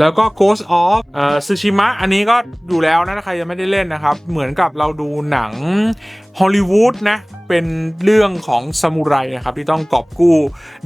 แล้วก็ Ghost of เอ่อ Tsushima อันนี้ก็ดูแล้วนะถ้าใครยังไม่ได้เล่นนะครับ เหมือนกับเราดูหนังฮอลลีวูดนะ เป็นเรื่องของซามูไรนะครับ ที่ต้องกอบกู้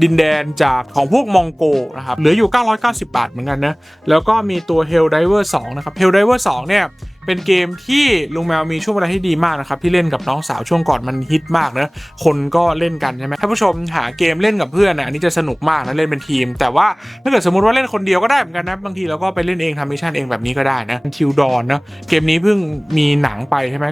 ดินแดนจากของพวกมองโกนะครับ เหลืออยู่ 990 บาทเหมือนกันนะ แล้วก็มีตัว Helldiver 2 นะครับ Helldiver 2 เนี่ย เป็นเกมที่ลุงแมวมีช่วงเวลาที่ดีมากนะครับที่เล่นกับน้องสาวช่วงก่อนมันฮิตมากนะคนก็เล่นกันใช่ไหมถ้าผู้ชมหาเกมเล่นกับเพื่อนนะอันนี้จะสนุกมากนะเล่นเป็นทีม แต่ว่าถ้าเกิดสมมติว่าเล่นคนเดียวก็ได้เหมือนกันนะบางทีเราก็ไปเล่นเองทำมิชชั่นเองแบบนี้ก็ได้นะทิวดอนนะเกมนี้เพิ่งมีหนังไปใช่ไหม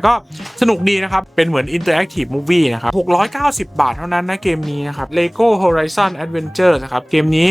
ก็สนุกดีนะครับเป็นเหมือนอินเตอร์แอคทีฟมูฟวี่นะครับ690 บาทเท่านั้นนะเกมนี้นะครับ Lego Horizon Adventure นะครับเกมนี้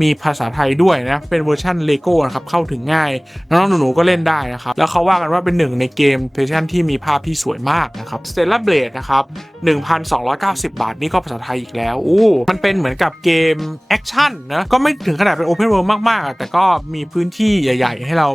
มีภาษาไทยด้วยนะเป็นเวอร์ชัน Lego นะครับเข้าถึงง่ายน้องๆหนูๆก็เล่นได้นะครับแล้วเขาว่ากันว่าเป็นหนึ่งในเกมเพลย์ชันที่มีภาพที่สวยมากนะครับ Stella Blade นะครับ 1,290 บาท นี่ก็ภาษาไทยอีกแล้วอู้มันเป็นเหมือนกับเกมแอคชั่นนะก็ไม่ถึงขนาดเป็น Open World มากๆอะแต่ก็มีพื้นที่ใหญ่ ๆ ให้เรา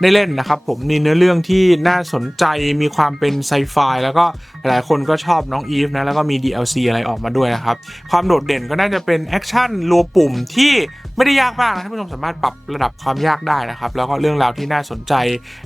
ได้เล่นนะครับ ผมมีเนื้อเรื่องที่น่าสนใจมีความเป็นไซไฟแล้วก็หลายคนก็ชอบน้องอีฟนะแล้วก็มี DLC อะไรออกมาด้วยนะครับ ความโดดเด่นก็น่าจะเป็นแอคชั่นรัวปุ่มที่ ไม่ได้ยากมากนะท่านผู้ชมสามารถปรับระดับความยากได้นะครับ แล้วก็เรื่องราวที่น่าสนใจ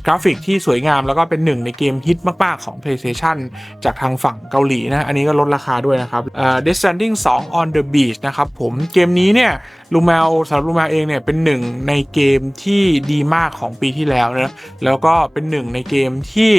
กราฟิกที่สวยงาม แล้วก็เป็นหนึ่งในเกมฮิตมากๆของ PlayStation จากทางฝั่งเกาหลีนะอันนี้ก็ลดราคาด้วยนะครับเอ่อ Death Stranding 2 on the Beach นะครับผมเกมนี้เนี่ยลูแมวสำหรับลูแมวเองเนี่ยเป็นหนึ่งในเกมที่ดีมากของปีที่แล้วนะแล้วก็เป็นหนึ่งในเกมที่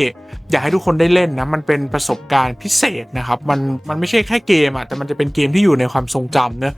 อยากให้ทุกคนได้เล่นนะมันเป็นประสบการณ์พิเศษนะครับมันมันไม่ใช่แค่เกมอะแต่มันจะเป็นเกมที่อยู่ในความทรงจำเนะ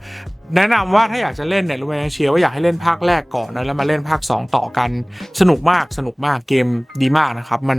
แนะนำว่าถ้าอยากจะเล่นเนี่ยลูแมนเชียร์ว่าอยากให้เล่นภาคแรกก่อนนะแล้วมาเล่นภาค 2 ต่อกันสนุกมากสนุกมากเกมดีมากนะครับ มัน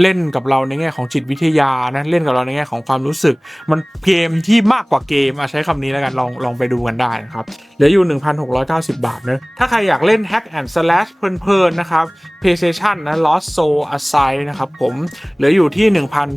เล่นกับเราในแง่ของจิตวิทยานะเล่นกับเราในแง่ของความรู้สึก มันเกมที่มากกว่าเกมอะใช้คำนี้แล้วกันลองลองไปดูกันได้นะครับเหลืออยู่ 1,690 บาทนะถ้าใครอยากเล่น Hack and Slash เพลินๆนะครับ PlayStation นะ Lost Soul Aside นะครับผมเหลืออยู่ที่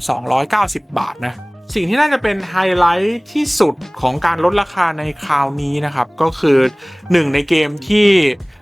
1,290 บาทนะ สิ่งที่น่าจะเป็นไฮไลท์ที่สุดของการลดราคาในคราวนี้นะครับ ก็คือหนึ่งในเกมที่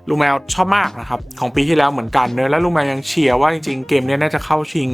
ลูแมวชอบมากนะครับ ของปีที่แล้วเหมือนกันเนอะและลูแมวยังเชียร์ว่าจริงๆ เกมเนี้ยน่าจะเข้าชิง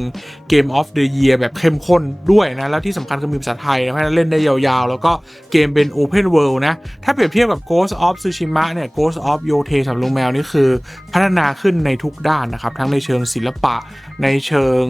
เกม of the Year แบบเข้มข้นด้วยนะ แล้วที่สำคัญคือมีภาษาไทยนะเพราะเล่นได้ยาวๆ แล้วก็เกมเป็น Open World นะ ถ้าเปรียบเทียบกับ Ghost of Tsushima เนี่ย Ghost of Yote สำหรับลูแมวนี่คือพัฒนาขึ้นในทุกด้านนะครับทั้งในเชิงศิลปะในเชิง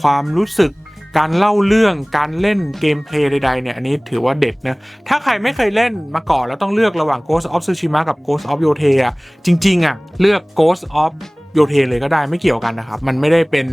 ความรู้สึก การเล่าเรื่องการเล่นเกมเพลย์ใดๆเนี่ยอันนี้ถือว่าเด็ดนะ ถ้าใครไม่เคยเล่นมาก่อนแล้วต้องเลือกระหว่าง Ghost of Tsushima กับ Ghost of Yote อะจริง ๆ อะ เลือก Ghost of โยเทเลยก็ได้ไม่เกี่ยวกันนะครับ มันไม่ได้เป็น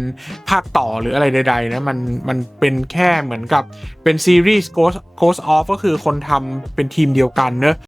ภาคต่อหรืออะไรใด ๆ นะ มันมันเป็นแค่เหมือนกับเป็นซีรีส์ Ghost Ghost of ก็คือคนทำเป็นทีมเดียวกันเนอะ